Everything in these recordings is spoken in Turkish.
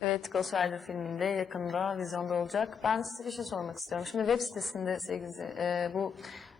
Evet, Ghost Rider filminde yakında vizyonda olacak. Ben size bir şey sormak istiyorum. Şimdi web sitesinde sevgili e, bu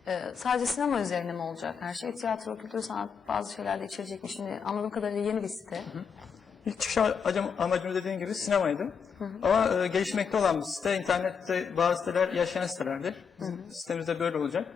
e, sadece sinema üzerine mi olacak her şey? Tiyatro, kültür, sanat bazı şeyler de içerecek mi? Şimdi anladığım kadarıyla yeni bir site. İlk çıkış amacım, amacımız dediğin gibi sinemaydı. Ama e, gelişmekte olan bir site, internette bazı siteler yaşayan sitelerdir. Bizim sitemizde böyle olacak.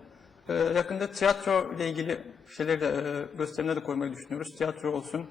E, yakında tiyatro ile ilgili şeyleri de e, gösterimleri de koymayı düşünüyoruz. Tiyatro olsun,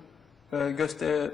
e, gösteri,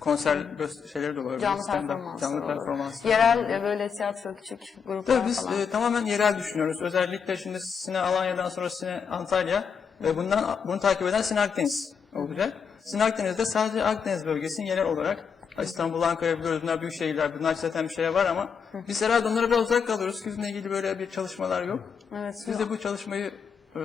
konser, göster şeyleri de olabilir. Canlı performans. Canlı performans. Yerel e, böyle tiyatro küçük gruplar Tabii biz falan. e, tamamen yerel düşünüyoruz. Özellikle şimdi Sine Alanya'dan sonra Sine Antalya ve bundan bunu takip eden Sine Akdeniz olacak. Sine Akdeniz'de sadece Akdeniz bölgesinin yerel olarak İstanbul, Ankara biliyoruz bunlar büyük şehirler. Bunlar zaten bir şey var ama biz herhalde onlara biraz uzak kalıyoruz. Bizimle ilgili böyle bir çalışmalar yok. Evet. Biz de bu çalışmayı e,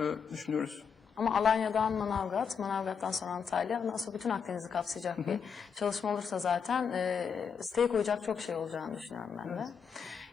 düşünüyoruz. Ama Alanya'dan Manavgat, Manavgat'tan sonra Antalya, ondan sonra bütün Akdeniz'i kapsayacak bir çalışma olursa zaten e, siteye koyacak çok şey olacağını düşünüyorum ben de.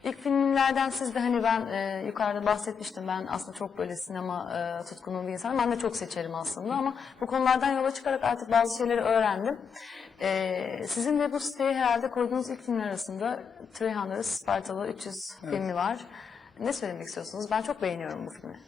İlk filmlerden siz de hani ben e, yukarıda bahsetmiştim ben aslında çok böyle sinema e, tutkunu bir insanım. Ben de çok seçerim aslında ama bu konulardan yola çıkarak artık bazı şeyleri öğrendim. E, sizin de bu siteye herhalde koyduğunuz ilk filmler arasında 300 Spartalı 300 filmi var. Ne söylemek istiyorsunuz? Ben çok beğeniyorum bu filmi.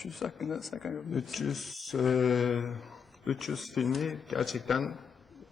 300 hakkında sakın yok. 300 e, 300 filmi gerçekten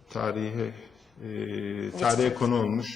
tarihe e, tarihe konu olmuş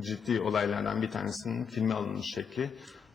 ciddi olaylardan bir tanesinin filme alınmış şekli.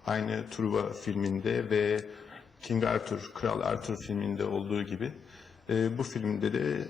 Aynı Truva filminde ve King Arthur, Kral Arthur filminde olduğu gibi e, bu filmde de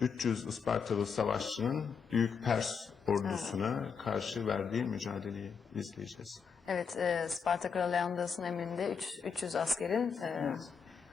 300 Ispartalı savaşçının Büyük Pers ordusuna karşı verdiği mücadeleyi izleyeceğiz. Evet, e, Sparta Kralı Leandros'un emrinde üç- 300 askerin e,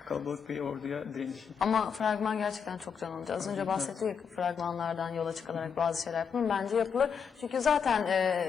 Kalabalık bir orduya direniş. ama fragman gerçekten çok can alıcı. Az önce bahsettik fragmanlardan yola çıkarak bazı şeyler yapılır. Bence yapılır. Çünkü zaten e,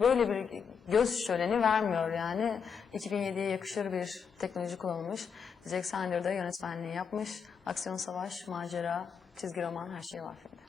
böyle bir göz şöleni vermiyor yani. 2007'ye yakışır bir teknoloji kullanılmış. Zack Snyder da yönetmenliği yapmış. Aksiyon, savaş, macera, çizgi roman her şey var filmde.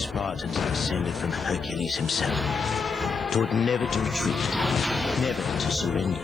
Spartans descended from Hercules himself. Taught never to retreat, never to surrender.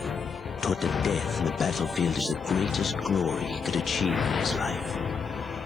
Taught that death in the battlefield is the greatest glory he could achieve in his life.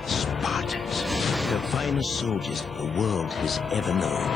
Spartans, the finest soldiers the world has ever known.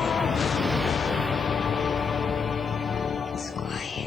It's quiet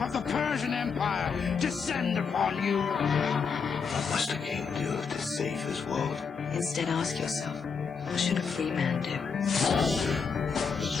of the Persian Empire descend upon you! What must a king do to save his world? Instead, ask yourself, what should a free man do?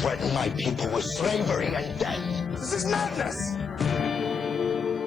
Threaten my people with slavery and death! This is madness!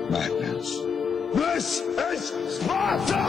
Madness. This is Sparta!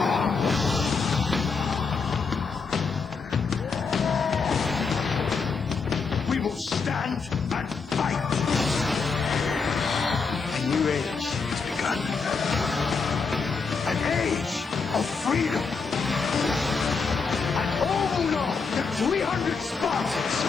300 Spartans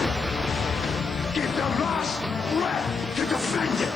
give their last breath to defend it.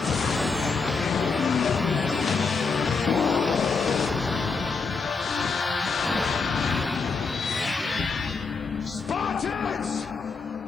Spartans!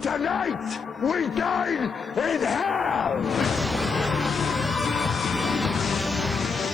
Tonight we dine in hell!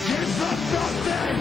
Give them nothing!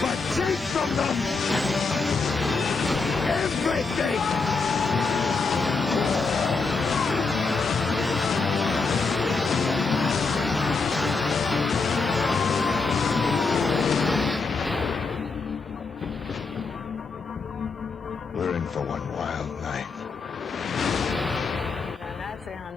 But take from them everything!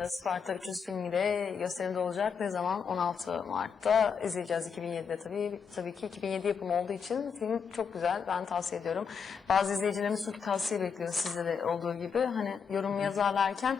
Freyhan'da Sparta 300 filmi de gösterimde olacak. Ne zaman? 16 Mart'ta izleyeceğiz 2007'de tabii. Tabii ki 2007 yapımı olduğu için film çok güzel. Ben tavsiye ediyorum. Bazı izleyicilerimiz çünkü tavsiye bekliyor sizde de olduğu gibi. Hani yorum yazarlarken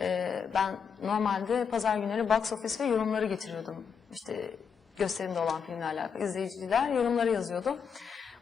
e, ben normalde pazar günleri box office ve yorumları getiriyordum. İşte gösterimde olan filmle alakalı. İzleyiciler yorumları yazıyordu.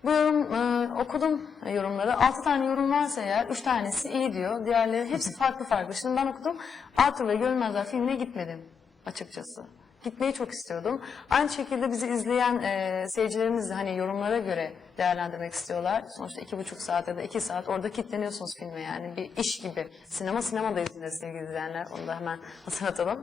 Bu yorum e, okudum yorumları. 6 tane yorum varsa eğer 3 tanesi iyi diyor. Diğerleri hepsi farklı farklı. Şimdi ben okudum. Arthur ve Görünmezler filmine gitmedim açıkçası. Gitmeyi çok istiyordum. Aynı şekilde bizi izleyen e, seyircilerimiz de hani yorumlara göre değerlendirmek istiyorlar. Sonuçta iki buçuk saat ya da iki saat orada kilitleniyorsunuz filme yani bir iş gibi. Sinema sinema da izlenir sevgili izleyenler. Onu da hemen hatırlatalım.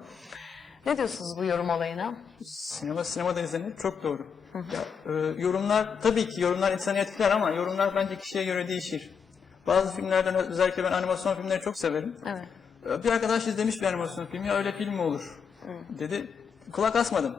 Ne diyorsunuz bu yorum olayına? Sinema sinemada izlenir. Çok doğru. Ya, e, yorumlar tabii ki yorumlar insanı etkiler ama yorumlar bence kişiye göre değişir. Bazı filmlerden özellikle ben animasyon filmleri çok severim. Evet. E, Bir arkadaş izlemiş bir animasyon filmi ya öyle film mi olur dedi. Kulak asmadım.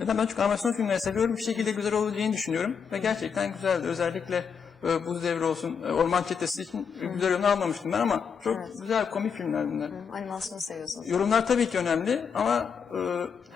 Neden ben çünkü animasyon filmleri seviyorum. Bir şekilde güzel olacağını düşünüyorum. Ve gerçekten güzeldi. Özellikle e, Buz Devri olsun, e, Orman Çetesi için güzel yorumlar almamıştım ben ama çok güzel komik filmler bunlar. Animasyonu seviyorsunuz. Yorumlar tabii ki önemli ama e,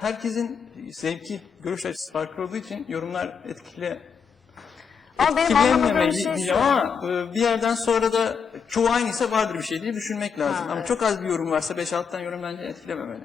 herkesin zevki, görüş açısı farklı olduğu için yorumlar etkili Ama benim anlamadığım etkilenmemeli şey şu. diyeceğim ama e, bir yerden sonra da çoğu aynıysa vardır bir şey diye düşünmek lazım. Ha, ama evet. çok az bir yorum varsa 5-6 tane yorum bence etkilememeli.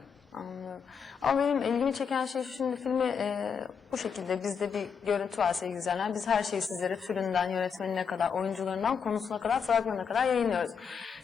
Ama benim ilgimi çeken şey şimdi filmi e, bu şekilde bizde bir görüntü var sevgili izleyenler. Biz her şeyi sizlere türünden, yönetmenine kadar, oyuncularından, konusuna kadar, fragmanına kadar yayınlıyoruz.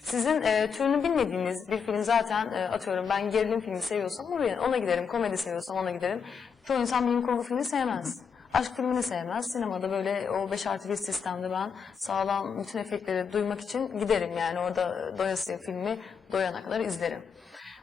Sizin e, türünü bilmediğiniz bir film zaten e, atıyorum ben gerilim filmi seviyorsam oraya ona giderim, komedi seviyorsam ona giderim. Çoğu insan bilim kurgu filmi sevmez. Aşk filmini sevmez. Sinemada böyle o 5 artı bir sistemde ben sağlam bütün efektleri duymak için giderim. Yani orada doyasıya filmi doyana kadar izlerim.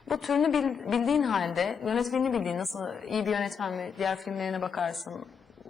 Bu türünü bil- bildiğin halde, yönetmenini bildiğin, nasıl iyi bir yönetmen mi, diğer filmlerine bakarsın.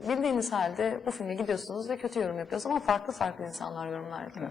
Bildiğiniz halde bu filme gidiyorsunuz ve kötü yorum yapıyorsunuz ama farklı farklı insanlar yorumlar yapıyor.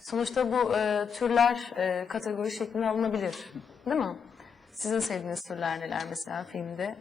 Sonuçta bu e, türler e, kategori şeklinde alınabilir. Değil mi? Sizin sevdiğiniz türler neler mesela filmde?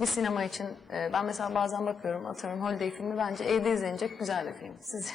Bir sinema için e, ben mesela bazen bakıyorum atıyorum Holiday filmi bence evde izlenecek güzel bir film. Sizce?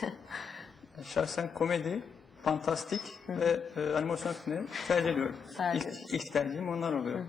Şahsen komedi, fantastik ve e, animasyon filmleri tercih ediyorum. Tercih İlk, ilk tercihim onlar oluyor.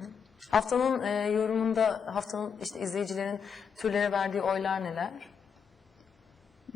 Haftanın e, yorumunda haftanın işte izleyicilerin türlere verdiği oylar neler?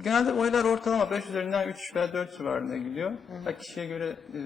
Genelde oylar ortalama 5 üzerinden 3 veya 4 civarında gidiyor. Her kişiye göre e,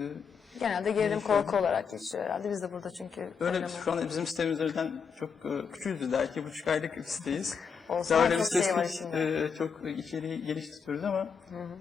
Genelde gerilim korku olarak geçiyor herhalde. Biz de burada çünkü Öyle şu anda bizim sitemizden çok e, küçüğüz iki buçuk aylık bir siteyiz. Olsun, daha böyle bir çok şey içinde. e, çok içeriği geniş tutuyoruz ama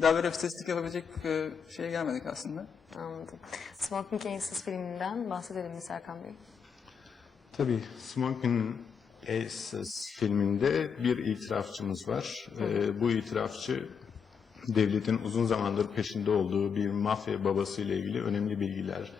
daha böyle bir statistik yapabilecek e, şeye gelmedik aslında. Anladım. Smoking Aces filminden bahsedelim mi Serkan Bey? Tabii Smoking Aces filminde bir itirafçımız var. Ee, bu itirafçı devletin uzun zamandır peşinde olduğu bir mafya babası ile ilgili önemli bilgiler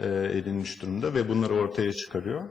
e, edinmiş durumda ve bunları ortaya çıkarıyor.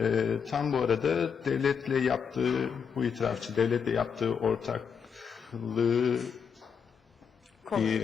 Ee, tam bu arada devletle yaptığı, bu itirafçı devletle yaptığı ortaklığı e,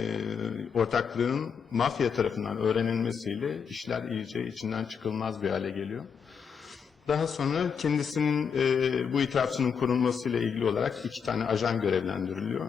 ortaklığın mafya tarafından öğrenilmesiyle işler iyice içinden çıkılmaz bir hale geliyor. Daha sonra kendisinin e, bu itirafçının korunmasıyla ilgili olarak iki tane ajan görevlendiriliyor.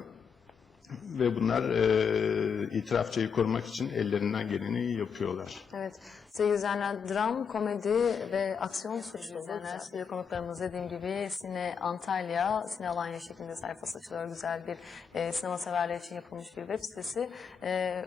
Ve bunlar e, itirafçıyı korumak için ellerinden geleni yapıyorlar. Evet. Sevgili izleyenler, dram, komedi ve aksiyon suçlu izleyenler. Stüdyo konuklarımız dediğim gibi Sine Antalya, Sine Alanya şeklinde sayfası açılıyor. Güzel bir e, sinema severler için yapılmış bir web sitesi. E,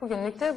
bugünlük de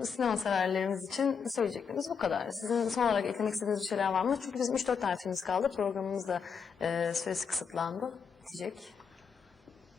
e, sinema severlerimiz için söyleyeceklerimiz bu kadar. Sizin son olarak eklemek istediğiniz bir şeyler var mı? Çünkü bizim 3-4 tane filmimiz kaldı. Programımız da e, süresi kısıtlandı. Bitecek.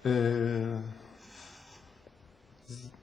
Ee,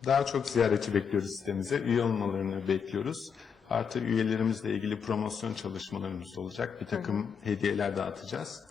daha çok ziyaretçi bekliyoruz sitemize. Üye olmalarını bekliyoruz. Artı üyelerimizle ilgili promosyon çalışmalarımız olacak. Bir takım hediyeler dağıtacağız.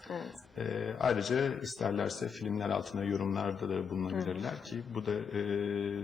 Ee, ayrıca isterlerse filmler altına yorumlarda da bulunabilirler ki bu da e,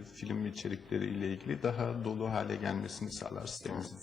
film içerikleriyle ilgili daha dolu hale gelmesini sağlar sitemizin.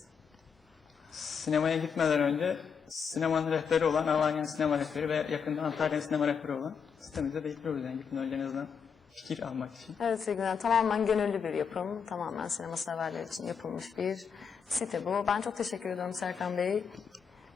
Sinemaya gitmeden önce sinemanın rehberi olan Alanya'nın sinema rehberi ve yakında Antalya'nın sinema rehberi olan sitemizde bekliyoruz yani önce en fikir almak için. Evet sevgiler tamamen gönüllü bir yapım. Tamamen sinema severler için yapılmış bir site bu. Ben çok teşekkür ediyorum Serkan Bey.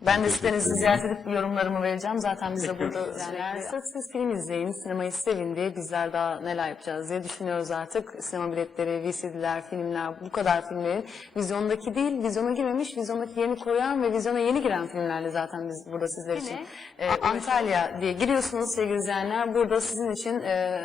Ben de sitenizi ziyaret edip yorumlarımı vereceğim. Zaten biz de burada yani siz film izleyin, sinemayı sevin diye bizler daha neler yapacağız diye düşünüyoruz artık. Sinema biletleri, VCD'ler, filmler, bu kadar filmlerin vizyondaki değil, vizyona girmemiş, vizyondaki yerini koruyan ve vizyona yeni giren filmlerle zaten biz burada sizler için. Ee, Antalya diye giriyorsunuz sevgili izleyenler. Burada sizin için, e,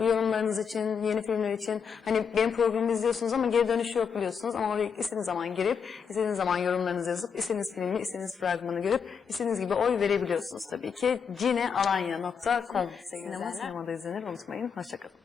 yorumlarınız için, yeni filmler için, hani benim programımı izliyorsunuz ama geri dönüşü yok biliyorsunuz. Ama oraya istediğiniz zaman girip, istediğiniz zaman yorumlarınızı yazıp, istediğiniz filmi, istediğiniz fragmanı fragmanı görüp istediğiniz gibi oy verebiliyorsunuz tabii ki. cinealanya.com Sinema sinemada izlenir unutmayın. Hoşçakalın.